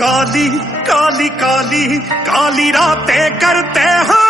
काली काली काली काली रातें करते हो।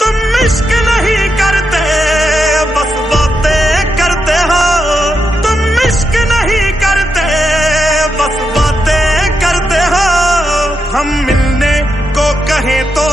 तुम इश्क नहीं करते, बस बातें करते हो। तुम इश्क नहीं करते, बस बातें करते हो। हम मिलने को कहे तो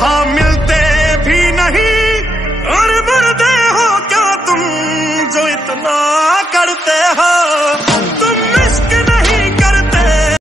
हाँ मिलते भी नहीं। और मरते हो क्या तुम जो इतना करते